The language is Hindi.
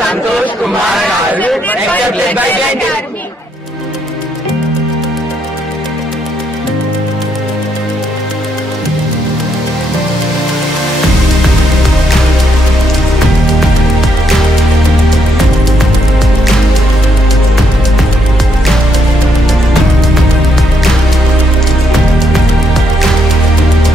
संतोष कुमार